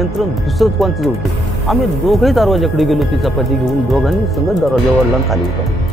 यंत्र दुसरंच कोणतं होतं आम्ही दोघंही दरवाजाकडे गेलो ती चपाती घेऊन दोघांनी संगत दरवाजावर लावून खाली उतरलो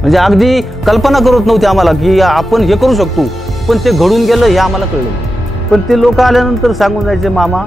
म्हणजे अगदी कल्पना करत नव्हती आम्हाला की आपण हे करू शकतो पण ते घडून गेलं हे आम्हाला कळलं पण ते लोक आल्यानंतर सांगून जायचे मामा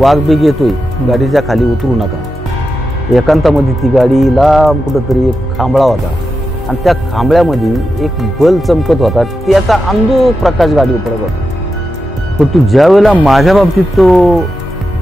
वाघ बीग येतोय गाडीच्या खाली उतरू नका. एकांतामध्ये ती गाडी लांब कुठंतरी एक खांबळा होता. आणि त्या खांबळ्यामध्ये एक बल चमकत होता त्याचा अंधू प्रकाश गाडी पडत होता. पण तू ज्या वेळेला माझ्या बाबतीत तो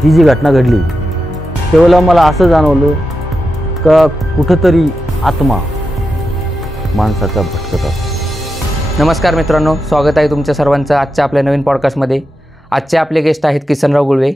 ही जी घटना घडली त्यावेळेला मला असं जाणवलं का कुठंतरी आत्मा माणसाचा भटकत असतो. नमस्कार मित्रांनो स्वागत आहे तुमच्या सर्वांचं आजच्या आपल्या नवीन पॉडकास्टमध्ये. आजचे आपले गेस्ट आहेत किसनराव गुळवे.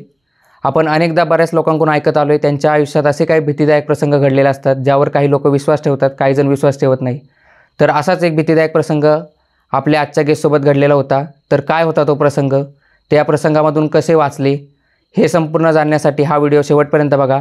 आपण अनेकदा बऱ्याच लोकांकडून ऐकत आलो आहे त्यांच्या आयुष्यात असे काही भीतीदायक प्रसंग घडलेले असतात ज्यावर काही लोक विश्वास ठेवतात काही जण विश्वास ठेवत नाही. तर असाच एक भीतीदायक प्रसंग आपल्या आजच्या गेस्टसोबत घडलेला होता. तर काय होता तो प्रसंग? त्या प्रसंगामधून कसे वाचले हे संपूर्ण जाणण्यासाठी हा व्हिडिओ शेवटपर्यंत बघा.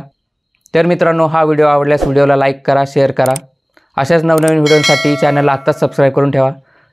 तर मित्रांनो हा व्हिडिओ आवडल्यास व्हिडिओला लाईक करा शेअर करा. अशाच नवनवीन व्हिडिओसाठी चॅनलला आत्ताच सबस्क्राईब करून ठेवा.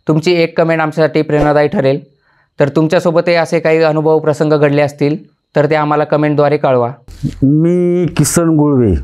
तुमची एक कमेंट आमच्यासाठी प्रेरणादायी ठरेल. तर तुमच्यासोबतही असे काही अनुभव प्रसंग घडले असतील तर ते आम्हाला कमेंटद्वारे कळवा. मी किसन गुळवे.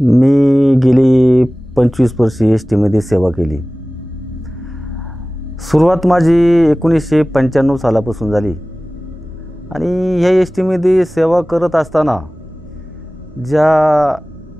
मी गेली पंचवीस वर्षे एस टीमध्ये सेवा केली. सुरुवात माझी एकोणीसशे पंच्याण्णव सालापासून झाली. आणि ह्या एस टीमध्ये सेवा करत असताना ज्या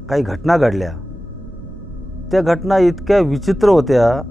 काही घटना घडल्या त्या घटना इतक्या विचित्र होत्या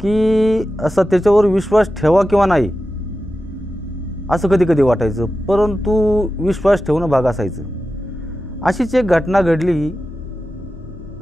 की असा त्याच्यावर विश्वास ठेवा किंवा नाही असं कधी कधी वाटायचं. परंतु विश्वास ठेवणं भाग असायचं. अशीच एक घटना घडली.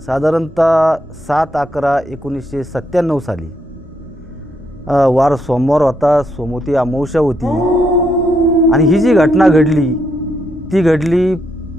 साधारणतः सात अकरा एकोणीसशे सत्त्याण्णव साली. वार सोमवार होता सोमवती अमावस्या होती. आणि ही जी घटना घडली ती घडली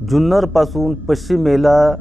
जुन्नरपासून पश्चिमेला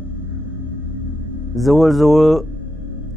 जवळजवळ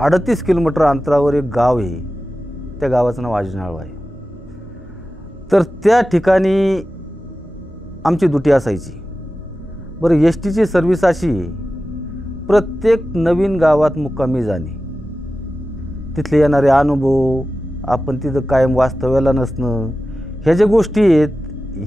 अडतीस किलोमीटर अंतरावर एक गाव आहे. त्या गावाचं नाव आजनाळ आहे. तर त्या ठिकाणी आमची दुटी असायची. बरं एस टीची सर्व्हिस अशी प्रत्येक नवीन गावात मुक्कामी जाणे. तिथले येणारे अनुभव आपण तिथं कायम वास्तव्याला नसणं. ह्या ज्या गोष्टी आहेत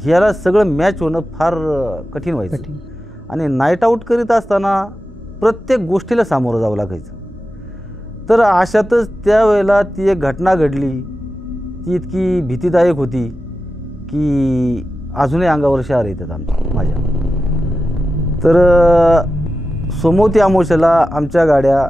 ह्याला सगळं मॅच होणं फार कठीण व्हायचं. आणि नाईट आऊट करीत असताना प्रत्येक गोष्टीला सामोरं जावं लागायचं. तर अशातच त्यावेळेला ती एक घटना घडली. ती इतकी भीतीदायक होती की अजूनही अंगावर शहर येतात आमच्या माझ्या. तर सोमवती अमावस्याला आमच्या गाड्या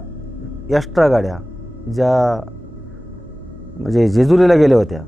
एक्स्ट्रा गाड्या ज्या म्हणजे जेजुरीला गेल्या होत्या.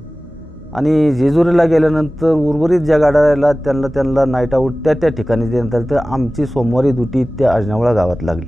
आणि जेजुरीला गेल्यानंतर उर्वरित ज्या गाड्या राहिल्या त्यांना त्यांना नाईट आऊट त्या त्या ठिकाणी देण्यात आलं तर आमची सोमवारी दुटी त्या अजनावळा गावात लागली.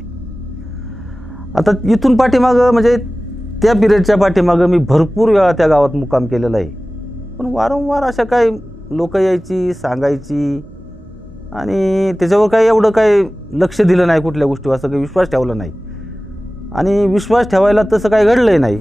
आता इथून पाठीमागं म्हणजे त्या पिरियडच्या पाठीमागं मी भरपूर वेळा त्या गावात मुक्काम केलेला आहे. पण वारंवार अशा काही लोक यायची सांगायची आणि त्याच्यावर काही एवढं काही लक्ष दिलं नाही कुठल्या गोष्टीवर असं काही विश्वास ठेवला नाही. आणि विश्वास ठेवायला तसं काही घडलंही नाही.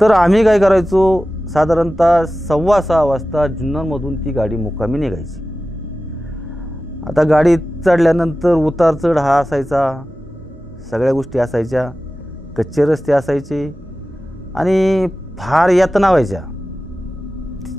तर आम्ही काय करायचो? साधारणतः सव्वा सहा वाजता जुन्नरमधून ती गाडी मुक्कामी निघायची. आता गाडी चढल्यानंतर उतार चढ हा असायचा सगळ्या गोष्टी असायच्या कच्चे रस्ते असायचे आणि फार यातना व्हायच्या.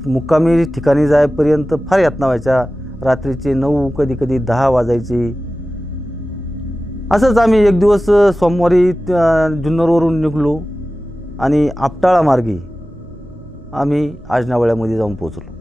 मुक्कामी ठिकाणी जायपर्यंत फार यातना व्हायच्या. रात्रीचे नऊ कधी कधी दहा वाजायचे. असंच आम्ही एक दिवस सोमवारी जुन्नरवरून निघलो. आणि आपटाळा मार्गी आम्ही आजनावळ्यामध्ये जाऊन पोचलो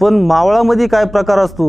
पण मावळामध्ये काय प्रकार असतो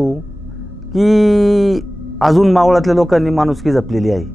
की अजून मावळातल्या लोकांनी माणुसकी जपलेली आहे.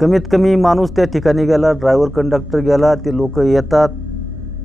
कमीत कमी माणूस त्या ठिकाणी गेला ड्रायव्हर कंडक्टर गेला ते लोक येतात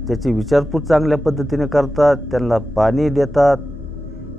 त्याची विचारपूस चांगल्या पद्धतीने करतात त्यांना पाणी देतात.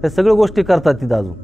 ह्या सगळ्या गोष्टी करतात तिथं अजून.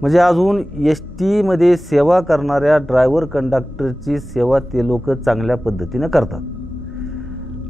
म्हणजे अजून एस टीमध्ये सेवा करणाऱ्या ड्रायव्हर कंडक्टरची सेवा ते लोक चांगल्या पद्धतीने करतात.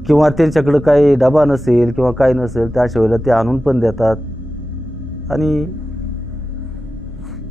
किंवा त्यांच्याकडं काही डबा नसेल किंवा काय नसेल त्या वेळेला ते आणून पण देतात. आणि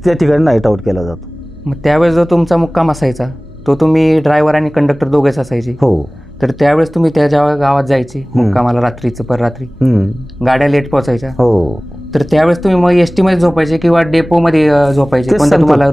त्या ठिकाणी नाईट आऊट केला जातो. मग त्यावेळेस जो तुमचा मुक्काम असायचा तो तुम्ही ड्रायव्हर आणि कंडक्टर दोघेच असायचे? हो. तर त्यावेळेस तुम्ही त्या जेव्हा गावात जायचे मुक्कामाला रात्रीचं पर रात्री हम्म. गाड्या लेट पोहोचायच्या. हो. तर त्यावेळेस तुम्ही मग एसमध्ये झोपायचे किंवा डेपोमध्ये अं, झोपायचे? तुम्हाला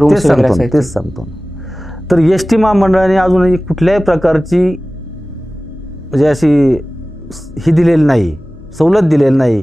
असायचे? तेच सांगतो. तर एस टी महामंडळाने अजूनही कुठल्याही प्रकारची म्हणजे अशी ही दिलेली नाही सवलत दिलेली नाही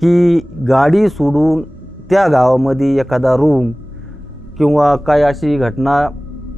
की गाडी सोडून त्या गावामध्ये एखादा रूम किंवा काय अशी घटना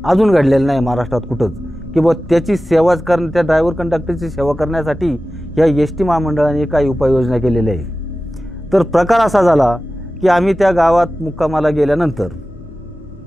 अजून घडलेली नाही महाराष्ट्रात कुठंच. की बुवा त्याची सेवा करणं त्या ड्रायव्हर कंडक्टरची सेवा करण्यासाठी या एस टी महामंडळाने काही उपाययोजना केलेल्या आहे तर प्रकार असा झाला की आम्ही त्या गावात मुक्कामाला गेल्यानंतर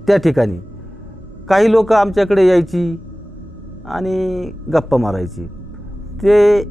त्या ठिकाणी काही लोक आमच्याकडे यायची आणि गप्पा मारायची. ते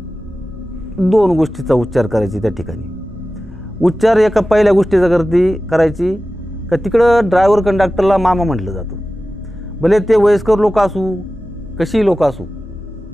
दोन गोष्टीचा उच्चार करायची त्या ठिकाणी. उच्चार एका पहिल्या गोष्टीचा करती करायची का तिकडं ड्रायव्हर कंडक्टरला मामा म्हटलं जातं. भले ते वयस्कर लोक असू कशी लोक असू?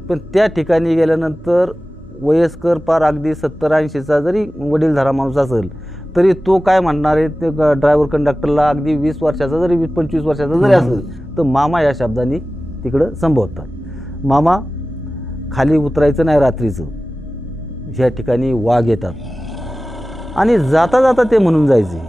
पण त्या ठिकाणी गेल्यानंतर वयस्कर पार अगदी सत्तर ऐंशीचा जरी वडीलधारा माणूस असेल तरी तो काय म्हणणार आहे? ते ड्रायव्हर कंडक्टरला अगदी वीस वर्षाचा जरी वीस पंचवीस वर्षाचा जरी असेल तर मामा या शब्दाने तिकडं संबोधतात मामा खाली उतरायचं नाही रात्रीचं. ह्या ठिकाणी वाघ येतात. आणि जाता जाता ते म्हणून जायचे.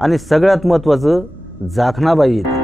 आणि सगळ्यात महत्त्वाचं जाखणाबाई येते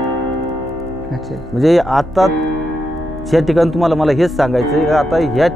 अच्छा. म्हणजे आता ह्या ठिकाणी तुम्हाला मला हेच सांगायचं आहे. आता ह्या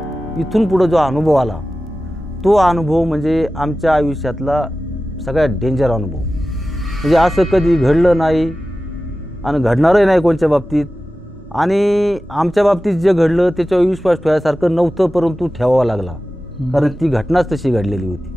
इथून पुढं जो अनुभव आला तो अनुभव म्हणजे आमच्या आयुष्यातला सगळ्यात डेंजर अनुभव. म्हणजे असं कधी घडलं नाही आणि घडणारही नाही कोणत्या बाबतीत. आणि आमच्या बाबतीत जे घडलं त्याच्यावर विश्वास ठेवायसारखं नव्हतं परंतु ठेवावा लागला. कारण ती घटनाच तशी घडलेली होती.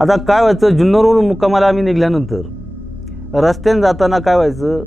आता काय व्हायचं जुन्नरवरून मुक्कामाला आम्ही निघाल्यानंतर रस्त्याने जाताना काय व्हायचं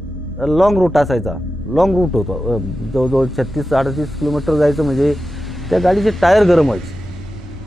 लॉंग रूट असायचा. लॉंग रूट होतं. जवळजवळ छत्तीस अडतीस किलोमीटर जायचं म्हणजे त्या गाडीचे टायर गरम व्हायचे.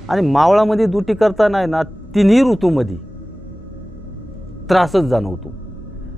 आणि मावळामध्ये दुटी करताना आहे ना तिन्ही ऋतूमध्ये त्रासच जाणवतो.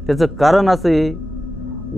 त्याचं कारण असं आहे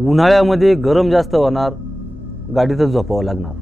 उन्हाळ्यामध्ये गरम जास्त होणार गाडीतच झोपावं लागणार.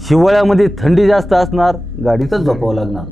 हिवाळ्यामध्ये थंडी जास्त असणार गाडीतच झोपावं लागणार.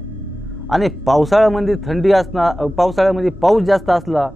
आणि पावसाळ्यामध्ये थंडी असणार पावसाळ्यामध्ये पाऊस जास्त असला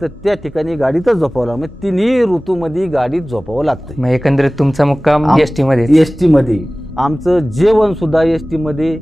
तर त्या ठिकाणी गाडीतच झोपावं म्हणजे तिन्ही ऋतूमध्ये गाडीत झोपावं लागतं मग एकंदरीत तुमचा मुक्काम एस टीमध्ये एस टीमध्ये आमचं जेवणसुद्धा एस टीमध्ये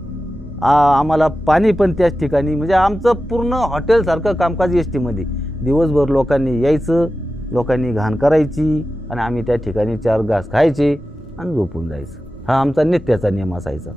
आम्हाला पाणी पण त्याच ठिकाणी. म्हणजे आमचं पूर्ण हॉटेलसारखं कामकाज एस टीमध्ये दिवसभर लोकांनी यायचं लोकांनी घाण करायची आणि आम्ही त्या ठिकाणी चार घास खायचे आणि झोपून जायचं. हा आमचा नित्याचा नियम असायचा.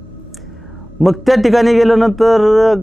मग त्या ठिकाणी गेल्यानंतर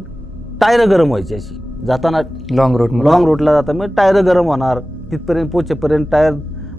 टायर गरम व्हायची अशी. जाताना लॉंग रूट लॉंग रूटला जाता. मग टायर गरम होणार. तिथपर्यंत पोचेपर्यंत टायर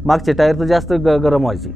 मागचे टायर तर जास्त ग गरम व्हायचे.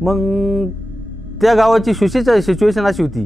मग त्या गावाची सुशेचा सिच्युएशन अशी होती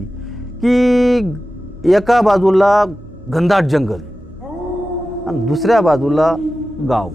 की एका बाजूला घनदाट जंगल आणि दुसऱ्या बाजूला गाव.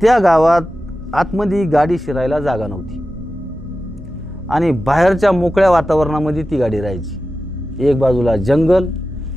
त्या गावात आतमध्ये गाडी शिरायला जागा नव्हती. आणि बाहेरच्या मोकळ्या वातावरणामध्ये ती गाडी राहायची. एक बाजूला जंगल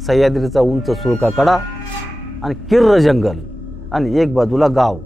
सह्याद्रीचा उंच सुळका कडा आणि किर्र जंगल आणि एक बाजूला गाव.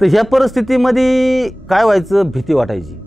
तर ह्या परिस्थितीमध्ये काय व्हायचं? भीती वाटायची.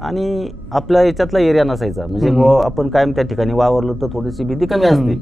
आणि आपल्या याच्यातला एरिया नसायचा. म्हणजे आपण कायम त्या ठिकाणी वावरलो तर थोडीशी भीती कमी असते.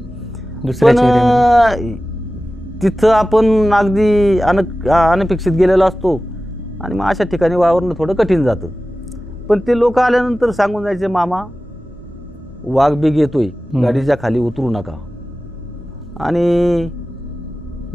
पण तिथं आपण अगदी अन अनपेक्षित गेलेलो असतो. आणि मग अशा ठिकाणी वावरणं थोडं कठीण जातं. पण ते लोक आल्यानंतर सांगून जायचे मामा वाघ बिग येतोय. गाडीच्या खाली उतरू नका. आणि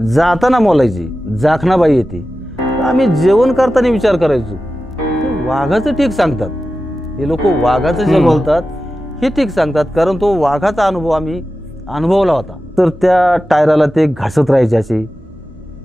जाताना मोलायची जाखणाबाई येते. आम्ही जेवण करताना विचार करायचो. वाघाचं ठीक सांगतात. हे लोक वाघाचं जे. बोलतात हे ठीक सांगतात कारण तो वाघाचा अनुभव आम्ही अनुभवला होता. तर त्या टायराला ते घासत राहायचे असे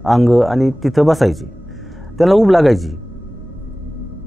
अंग आणि तिथं बसायचे. त्याला ऊब लागायची.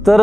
तर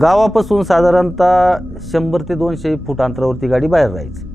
गावापासून साधारणतः शंभर ते दोनशे फूट अंतरावरती गाडी बाहेर राहायची.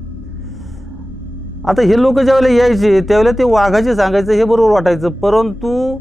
आता हे लोक ज्यावेळेला यायचे त्यावेळेला ते वाघाचे सांगायचं हे बरोबर वाटायचं. परंतु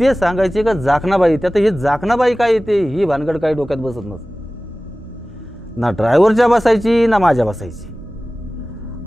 ते सांगायचे का जाखणाबाई त्यात हे जाखणाबाई काय येते ही भानगड काही डोक्यात बसत नसत. ना ड्रायव्हरच्या बसायची ना माझ्या बसायची.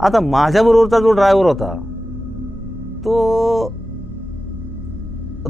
आता माझ्याबरोबरचा जो ड्रायव्हर होता तो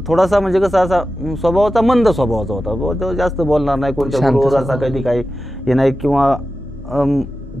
थोडासा म्हणजे कसा असा स्वभावाचा मंद स्वभावाचा होता. तो जास्त बोलणार नाही कोणत्या बरोबर असा. कधी काही हे नाही किंवा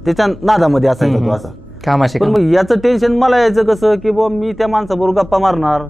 त्याच्या नादामध्ये असायचा तो. असा. कामाशी पण. मग याचं टेन्शन मला यायचं कसं की बुवा मी त्या माणसाबरोबर गप्पा मारणार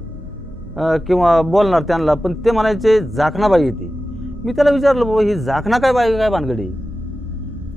किंवा बोलणार त्यांना पण ते म्हणायचे झाकणाबाई येते मी त्याला विचारलं बाबा ही झाकणा काय बाई काय भानगडी?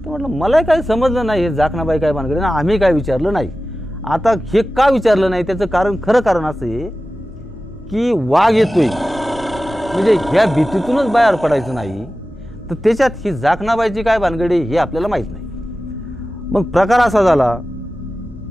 तर म्हटलं मला काही समजलं नाही हे झाकणाबाई काय भानगडी? आणि आम्ही काय विचारलं नाही. आता हे का विचारलं नाही? त्याचं कारण खरं कारण असं आहे की वाघ येतोय. म्हणजे ह्या भीतीतूनच बाहेर पडायचं नाही. तर त्याच्यात ही झाकणाबाईची काय भानगडी हे आपल्याला माहीत नाही. मग प्रकार असा झाला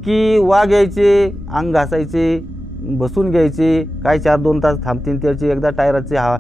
की वाघ यायचे अंग घासायचे बसून घ्यायचे काय चार दोन तास थांबतील त्याचे एकदा टायराचे हा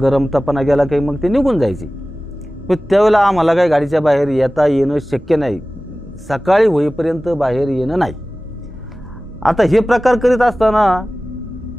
गरम तपणा गेला काही मग ते निघून जायचे. पण त्यावेळेला आम्हाला काय गाडीच्या बाहेर येता येणं शक्य नाही. सकाळी होईपर्यंत बाहेर येणं नाही. आता हे प्रकार करीत असताना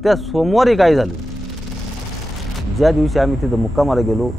त्या सोमवारी काय झालं? ज्या दिवशी आम्ही तिथं मुक्कामाला गेलो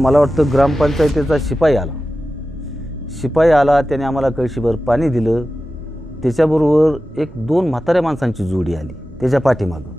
मला वाटतं ग्रामपंचायतीचा शिपाई आला. शिपाई आला त्याने आम्हाला कळशीभर पाणी दिलं. त्याच्याबरोबर एक दोन म्हाताऱ्या माणसांची जोडी आली त्याच्या पाठीमागं.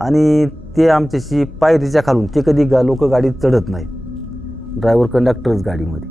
आणि ते आमच्याशी पायरीच्या खालून ते कधी गा लोक गाडीत चढत नाहीत. ड्रायव्हर कंडक्टरच गाडीमध्ये.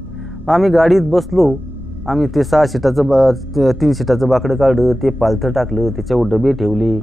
आम्ही गाडीत बसलो. आम्ही ते सहा शिटाचं बा तीन शिटाचं बाकडं काढलं ते पालथं टाकलं त्याच्यावर डबे ठेवले.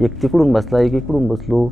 एक तिकडून बसला एक इकडून बसलो.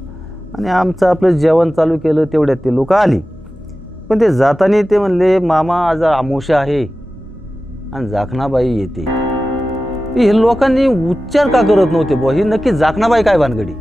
आणि आमचं आपलं जेवण चालू केलं तेवढ्यात ते लोक आली. पण ते जाताना ते म्हणले मामा आज आमोशा आहे. आणि जाखणाबाई येते. हे लोकांनी उच्चार का करत नव्हते बुवा? ही नक्की जाखणाबाई काय भानगडी?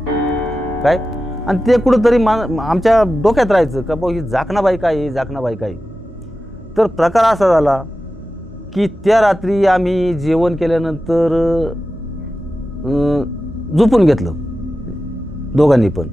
काय? आणि ते कुठंतरी मा आमच्या डोक्यात राहायचं का बुवा ही जाखणाबाई काय आहे जाखणाबाई काय तर प्रकार असा झाला की त्या रात्री आम्ही जेवण केल्यानंतर झोपून घेतलं. दोघांनी पण.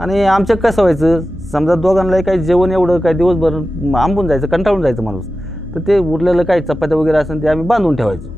आणि आमच्या कसं व्हायचं समजा दोघांनाही काही जेवण एवढं काय दिवसभर आंबून जायचं कंटाळून जायचं माणूस. तर ते उरलेलं काही चपात्या वगैरे असेल ते आम्ही बांधून ठेवायचो.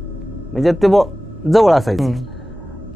म्हणजे ते ब जवळ असायचं.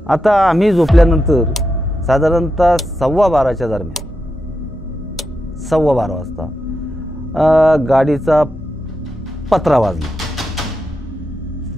आता आम्ही झोपल्यानंतर साधारणतः सव्वा बाराच्या दरम्यान सव्वा बारा वाजता गाडीचा पत्रा वाजला.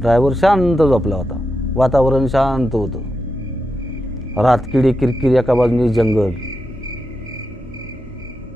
ड्रायव्हर शांत झोपला होता. वातावरण शांत होतं. रातकिडी किरकिर एका बाजूने जंगल.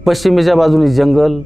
पश्चिमेच्या बाजूने जंगल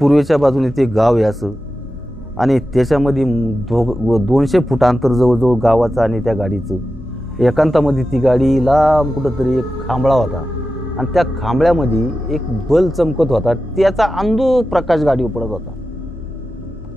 पूर्वेच्या बाजूने ते गाव याचं आणि त्याच्यामध्ये दो दोनशे फूट अंतर जवळजवळ गावाचं आणि त्या गाडीचं. एकांतामध्ये ती गाडी लांब कुठंतरी एक खांबळा होता. आणि त्या खांबळ्यामध्ये एक बल चमकत होता. त्याचा अंधू प्रकाश गाडीवर पडत होता.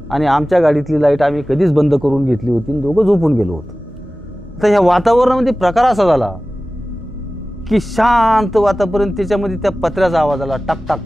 आणि आमच्या गाडीतली लाइट आम्ही कधीच बंद करून घेतली होती आणि दोघं झोपून गेलो होतो. तर ह्या वातावरणामध्ये प्रकार असा झाला की शांत वातावरण त्याच्यामध्ये त्या पत्र्याचा आवाज आला. टाक टाक.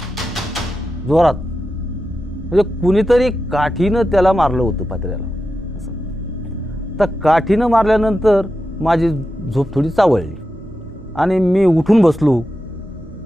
जोरात. म्हणजे कुणीतरी काठीनं त्याला मारलं होतं पत्र्याला. असं. तर काठीनं मारल्यानंतर माझी झोप थोडी चावळली. आणि मी उठून बसलो.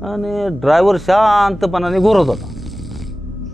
आणि ड्रायव्हर शांतपणाने घोरत होता.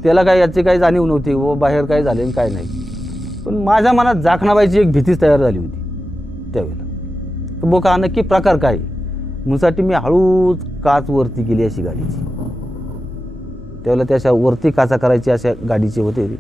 त्याला काय याची काही जाणीव नव्हती. व बाहेर काय झाले आणि काय नाही. पण माझ्या मनात जाखणाबाईची एक भीतीच तयार झाली होती. त्यावेळेला. तर बोका नक्की प्रकार काय? म्हणूनसाठी मी हळूच काच वरती केली अशी गाडीची. त्यावेळेला त्या अशा वरती काचा करायची अशा गाडीचे होते.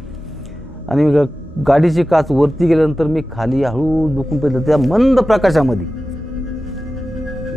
आणि मी गाडीची काच वरती गेल्यानंतर मी खाली हळू दुखून पडलं. त्या मंद प्रकाशामध्ये.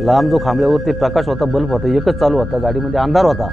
लांब जो खांबल्यावरती प्रकाश होता बल्ब होता एकच चालू होता. गाडीमध्ये अंधार होता.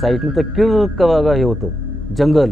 साईडनं तर किळ हे होतं. जंगल.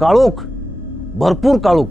काळोख. भरपूर काळोख.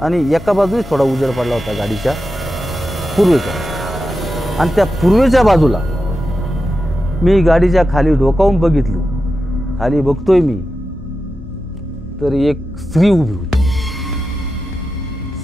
आणि एका बाजूने थोडा उजेड पडला होता गाडीच्या पूर्वेचा आणि त्या पूर्वेच्या बाजूला मी गाडीच्या खाली डोकावून बघितलं. खाली बघतोय मी. तर एक स्त्री उभी होती.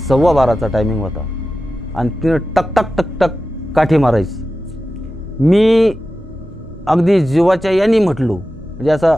सव्वा बाराचा टायमिंग होता. आणि तिनं टक टक टक टक काठी मारायची. मी अगदी जीवाच्या यांनी म्हटलो. म्हणजे असं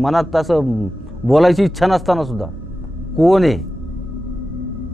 मनात असं बोलायची इच्छा नसताना सुद्धा. कोण आहे?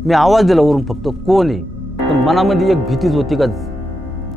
मी आवाज दिला वरून फक्त कोण आहे? पण मनामध्ये एक भीतीच होती का?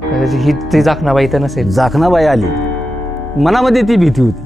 ही ती जाखणाबाई तर नसेल. जाखणाबाई आली. मनामध्ये ती भीती होती.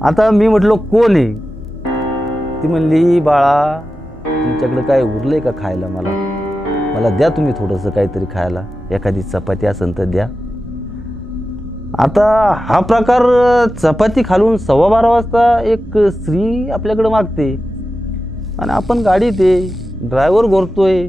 आता मी म्हटलो कोण आहे? ती म्हणली बाळा तुमच्याकडे काय उरलंय का खायला मला? मला द्या तुम्ही थोडंसं काहीतरी खायला. एखादी चपाती असेल तर द्या. आता हा प्रकार चपाती खालून सव्वा बारा वाजता एक स्त्री आपल्याकडे मागते. आणि आपण गाडीत आहे ड्रायव्हर गोरतोय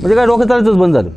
म्हणजे काय डोकं चालायचंच बंद झालं.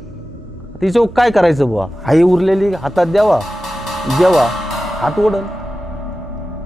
तिच्यावर काय करायचं बुवा? हाई उरलेली हातात द्यावा द्यावा हात ओढल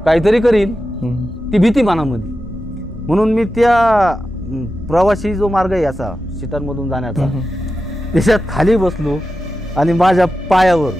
काहीतरी करीन. हम्म. ती भीती मनामध्ये. म्हणून मी त्या प्रवासी जो मार्ग आहे याचा सीटांमधून जाण्याचा. त्याच्यात खाली बसलो आणि माझ्या पायावर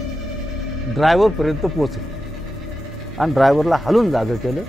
ड्रायव्हरपर्यंत पोचलो आणि ड्रायव्हरला हलून जागं केलं.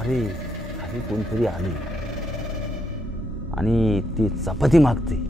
अरे खाली कोणतरी आले. आणि ती चपाती मागते.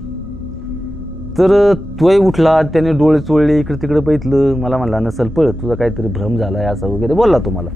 तर तोही उठला त्याने डोळे चोळले इकडे तिकडे बघितलं. मला म्हणला नसल पळ तुझा काहीतरी भ्रम झाला आहे असं वगैरे बोलला तो मला.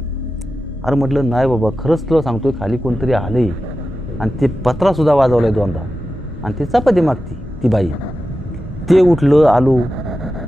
अरे म्हटलं नाही बाबा खरंच तुला सांगतोय खाली कोणतरी आलंय. आणि ते पत्रासुद्धा वाजवला आहे दोनदा. आणि ते चपाती मागती ती बाई. ते उठलं आलो.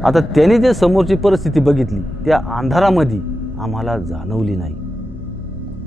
आता त्याने जे समोरची परिस्थिती बघितली त्या अंधारामध्ये आम्हाला जाणवली नाही.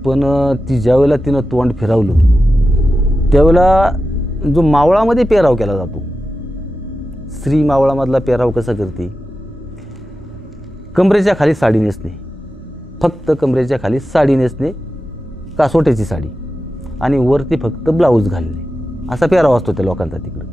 पण ती ज्यावेळेला तिनं तोंड फिरवलं त्यावेळेला जो मावळामध्ये पेराव केला जातो स्त्री मावळामधला पेराव कसा करते? कमरेच्या खाली साडी नेसणे. फक्त कमरेच्या खाली साडी नेसणे कासोट्याची साडी आणि वरती फक्त ब्लाऊज घालणे. असा पेराव असतो त्या लोकांचा तिकडं.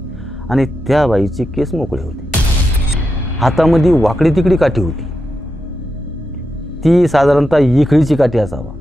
आणि त्या बाईचे केस मोकळे होते. हातामध्ये वाकडी तिकडी काठी होती. ती साधारणतः इखळीची काठी असावा.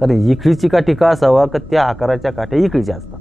कारण इखळीची काठी का असावा? का त्या आकाराच्या काठ्या इखळीच्या असतात.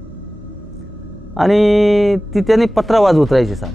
आणि ती त्याने पत्रावाज उतरायची सांग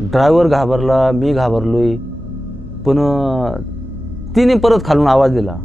ड्रायव्हर घाबरला मी घाबरलोय. पण तिने परत खालून आवाज दिला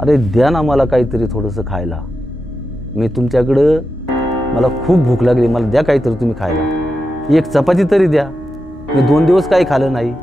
अरे द्या ना मला काहीतरी थोडंसं खायला. मी तुमच्याकडं मला खूप भूक लागली मला द्या काहीतरी तुम्ही खायला. एक चपाती तरी द्या. मी दोन दिवस काही खाल्लं नाही.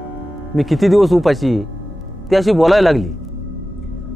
मी किती दिवस उपाशी ती अशी बोलायला लागली.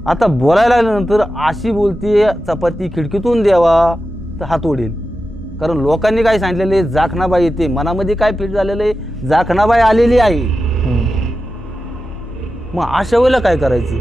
आता बोलायला लागल्यानंतर अशी बोलते चपाती खिडकीतून द्यावा तर हात ओढेल. कारण लोकांनी काय सांगितलेलं आहे जाखणाबाई येते. मनामध्ये काय फिट झालेलं आहे? जाखणाबाई आलेली आहे. मग अशा वेळेला काय करायचं?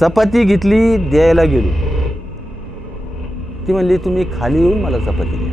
चपाती घेतली द्यायला गेलो. ती म्हणली तुम्ही खाली येऊन मला चपाती द्या.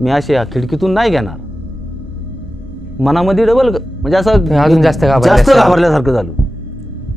मी असे या खिडकीतून नाही घेणार. मनामध्ये डबल म्हणजे असं अजून जास्त जास्त. घाबरल्यासारखं झालं.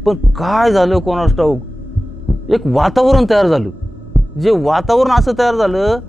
पण काय झालं कोणास ठाऊक? एक वातावरण तयार झालं. जे वातावरण असं तयार झालं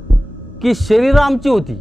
की शरीर आमची होती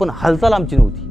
पण हालचाल आमची नव्हती.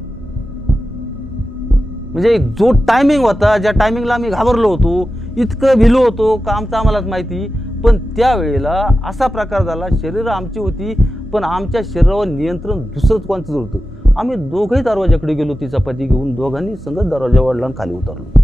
म्हणजे जो टायमिंग होता ज्या टायमिंगला आम्ही घाबरलो होतो इतकं भिलो होतो का आमचं आम्हालाच माहिती पण त्यावेळेला असा प्रकार झाला शरीर आमची होती पण आमच्या शरीरावर नियंत्रण दुसरंच कोणतं होतं आम्ही दोघंही दरवाजाकडे गेलो ती चपाती घेऊन दोघांनी संगत दरवाजा वाढला खाली उतरलो.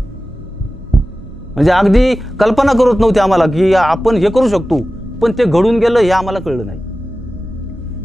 म्हणजे अगदी कल्पना करत नव्हती आम्हाला की आपण हे करू शकतो पण ते घडून गेलं हे आम्हाला कळलं नाही.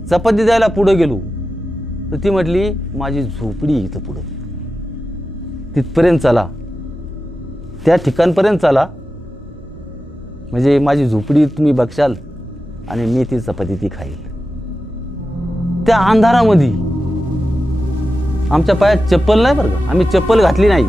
चपाती द्यायला पुढं गेलो तर ती म्हटली माझी झोपडी इथं पुढं. तिथपर्यंत चला. त्या ठिकाणपर्यंत चला. म्हणजे माझी झोपडी तुम्ही बघशाल आणि मी ती चपाती ती खाईल. त्या अंधारामध्ये आमच्या पायात चप्पल नाही बरं का? आम्ही चप्पल घातली नाही.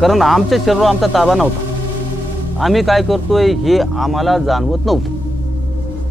कारण आमच्या शरीरावर आमचा ताबा नव्हता. आम्ही काय करतोय हे आम्हाला जाणवत नव्हतं.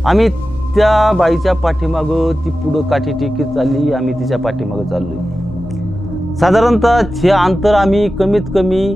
आम्ही त्या बाईच्या पाठीमागं ती पुढं काठी टेकीत चालली आम्ही तिच्या पाठीमागं चाललो साधारणतः हे अंतर आम्ही कमीत कमी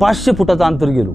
पाचशे फुटाचं अंतर गेलो.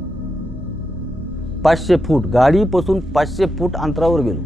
पाचशे फूट गाडीपासून पाचशे फूट अंतरावर गेलो.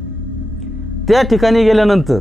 त्या ठिकाणी गेल्यानंतर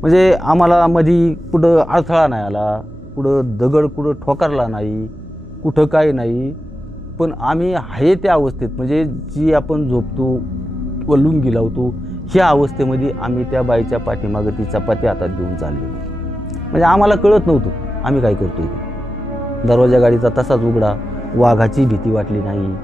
म्हणजे आम्हाला मधी कुठं अडथळा नाही आला कुठं दगड कुठं ठोकारला नाही कुठं काय नाही. पण आम्ही आहे त्या अवस्थेत म्हणजे जी आपण झोपतो व लुंगी लावतो ह्या अवस्थेमध्ये आम्ही त्या बाईच्या पाठीमागं ती चपाती हातात घेऊन चाललो म्हणजे आम्हाला कळत नव्हतं आम्ही काय करतो इथे दरवाजा गाडीचा तसाच उघडा वाघाची भीती वाटली नाही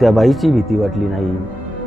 त्या बाईची भीती वाटली नाही.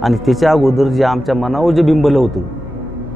आणि त्याच्या अगोदर जे आमच्या मनावर जे बिंबलं होतं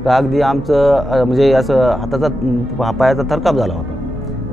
तर अगदी आमचं म्हणजे असं हाताचा पायाचा थरकाप झाला होता.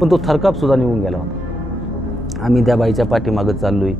पण तो थरकापसुद्धा निघून गेला होता. आम्ही त्या बाईच्या पाठीमागं चाललो आहे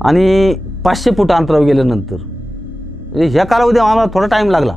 आणि पाचशे फूट अंतरावर गेल्यानंतर म्हणजे ह्या कालावधी आम्हाला थोडा टाईम लागला.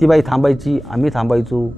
ती बाई थांबायची आम्ही थांबायचो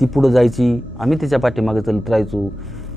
ती पुढं जायची आम्ही तिच्या पाठीमागे चलत राहायचो.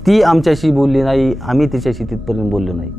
ती आमच्याशी बोलली नाही आम्ही तिच्याशी तिथपर्यंत बोललो नाही.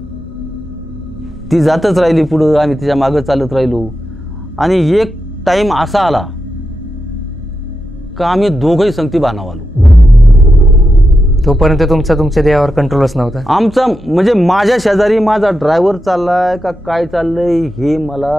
ती जातच राहिली पुढं आम्ही तिच्या मागं चालत राहिलो. आणि एक टाईम असा आला का आम्ही दोघंही संगती बाणाव आलो तोपर्यंत तुमचा तुमच्या देहावर कंट्रोलच नव्हता आमचा म्हणजे माझ्या शेजारी माझा ड्रायव्हर चाललाय का काय चाललंय हे मला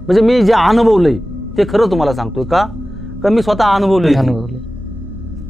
म्हणजे मी जे अनुभवलंय ते खरं तुम्हाला सांगतोय का का मी स्वतः अनुभवलंय ते. अनुभवले.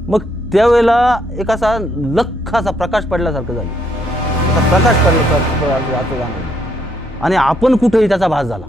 मग त्यावेळेला एक असा लख असा प्रकाश पडल्यासारखं झालं असा प्रकाश पडल्यासारखं असं असं जाणवलं आणि आपण कुठेही त्याचा भास झाला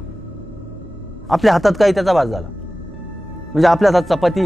आपल्या हातात काही त्याचा भास झाला म्हणजे आपल्या हातात चपाती.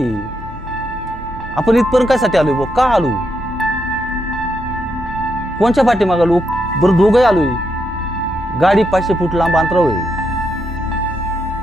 आपण इथपर्यंत कशासाठी आलोय बुवा? का आलो कोणच्या पाठीमाग आलो बरं दोघंही आलोय. गाडी पाचशे फूट लांब अंतरावर आहे.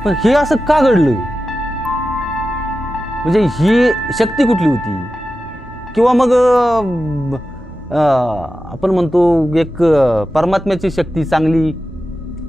पण हे असं का घडलं? म्हणजे ही शक्ती कुठली होती? किंवा मग आपण म्हणतो एक परमात्म्याची शक्ती चांगली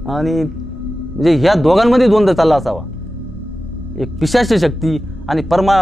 आणि म्हणजे ह्या दोघांमध्ये द्वंद्व चालला असावा. एक पिशाची शक्ती आणि परमा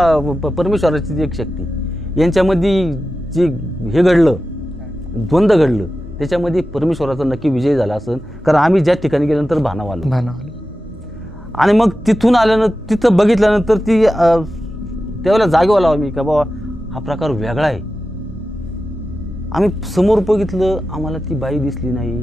परमेश्वराची एक शक्ती. यांच्यामध्ये जी हे घडलं द्वंद्व घडलं त्याच्यामध्ये परमेश्वराचा नक्की विजय झाला असेल. कारण आम्ही ज्या ठिकाणी गेल्यानंतर भानाव आलो. आणि मग तिथून आल्यानंतर तिथं बघितल्यानंतर ती त्यावेळेला जागेवर आलो मी का बाबा हा प्रकार वेगळा आहे. आम्ही समोर बघितलं आम्हाला ती बाई दिसली नाही.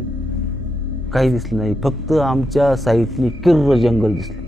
काही दिसलं नाही. फक्त आमच्या साईडनी किर्र जंगल दिसलं.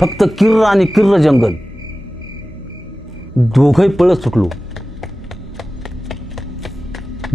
फक्त किर्र आणि किर्र जंगल. दोघंही पळत सुटलो.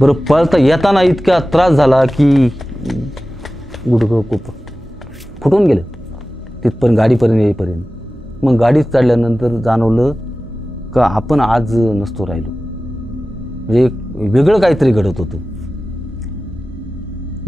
बरं पळता येताना इतका त्रास झाला की गुडघं खूप फुटून गेलं. तिथपर्यंत गाडीपर्यंत येईपर्यंत. मग गाडीत चढल्यानंतर जाणवलं का आपण आज नसतो राहिलो. म्हणजे वेगळं काहीतरी घडत होतं.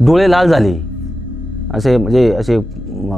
डोळे लाल झाले. असे म्हणजे असे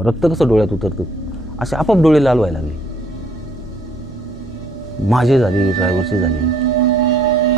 रक्त कसं डोळ्यात उतरतं? असे आपाप डोळे लाल व्हायला लागले. माझे झाले ड्रायव्हरचे झाले.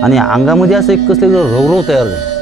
आणि अंगामध्ये असं एक कसले रवरव तयार झालं.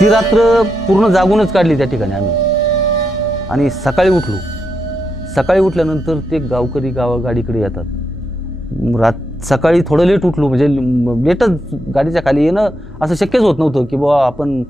ती रात्र पूर्ण जागूनच काढली त्या ठिकाणी आम्ही. आणि सकाळी उठलो. सकाळी उठल्यानंतर ते गावकरी गावा गाडीकडे येतात. रात सकाळी थोडं लेट उठलो म्हणजे लेटच गाडीच्या खाली येणं असं शक्यच होत नव्हतं की बाबा आपण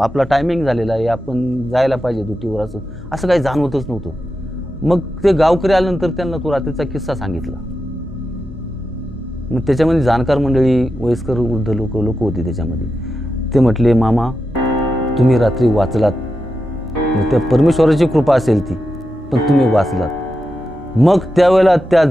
आपला टायमिंग झालेला आहे आपण जायला पाहिजे ड्युटीवर असं असं काही जाणवतच नव्हतं. मग ते गावकरी आल्यानंतर त्यांना तो रात्रीचा किस्सा सांगितला. मग त्याच्यामध्ये जाणकार मंडळी वयस्कर वृद्ध लोक लोक होते त्याच्यामध्ये. ते म्हटले मामा तुम्ही रात्री वाचलात. मग त्या परमेश्वराची कृपा असेल ती पण तुम्ही वाचलात. मग त्यावेळेला त्या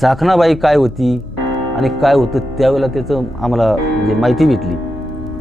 जाखणाबाई काय होती आणि काय होतं त्यावेळेला त्याचं आम्हाला म्हणजे माहिती भेटली.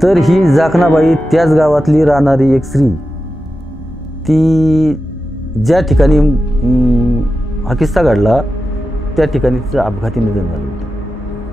तर ही जाखणाबाई त्याच गावातली राहणारी एक स्त्री ती ज्या ठिकाणी अं, हा किस्सा घडला त्या ठिकाणी तिचं अपघाती निधन झालं होतं.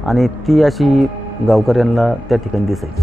आणि ती अशी गावकऱ्यांना त्या ठिकाणी दिसायची.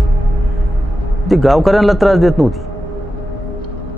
ती गावकऱ्यांना त्रास देत नव्हती.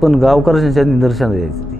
पण गावकऱ्यांच्या निदर्शन द्यायची ती.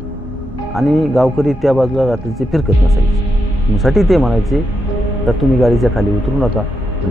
आणि गावकरी त्या बाजूला रात्रीची फिरकत नसायचे. साठी ते म्हणायचे तर तुम्ही गाडीच्या खाली उतरू नका.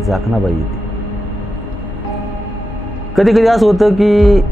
जाखणाबाई येते. कधी कधी असं होतं की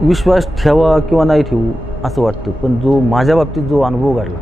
विश्वास ठेवा किंवा नाही ठेवू असं वाटतं. पण जो माझ्या बाबतीत जो अनुभव घडला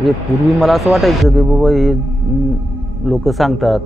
म्हणजे पूर्वी मला असं वाटायचं की बाबा हे लोक सांगतात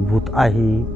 भूत आहे.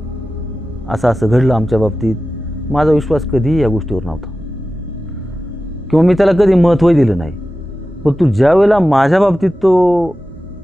असं असं घडलं आमच्या बाबतीत. माझा विश्वास कधीही या गोष्टीवर नव्हता. किंवा मी त्याला कधी महत्त्वही दिलं नाही. पण तू माझ्या बाबतीत तो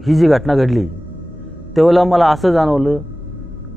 ही जी घटना घडली त्यावेळेला मला असं जाणवलं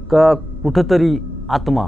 का कुठंतरी आत्मा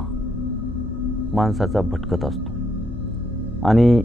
माणसाचा भटकत असतो. आणि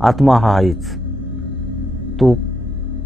आत्मा हा आहेच. तो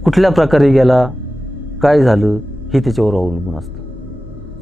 कुठल्या प्रकारे गेला काय झालं हे त्याच्यावर अवलंबून असतं.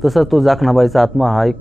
तसं तो जाखणाबाईचा आत्मा हा एक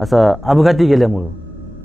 असा अपघाती गेल्यामुळं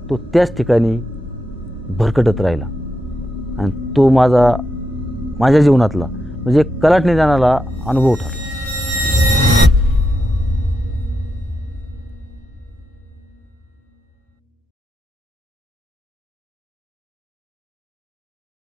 तो त्याच ठिकाणी भरकटत राहिला. आणि तो माझा माझ्या जीवनातला म्हणजे कलाटणी निदानाला अनुभव ठरला.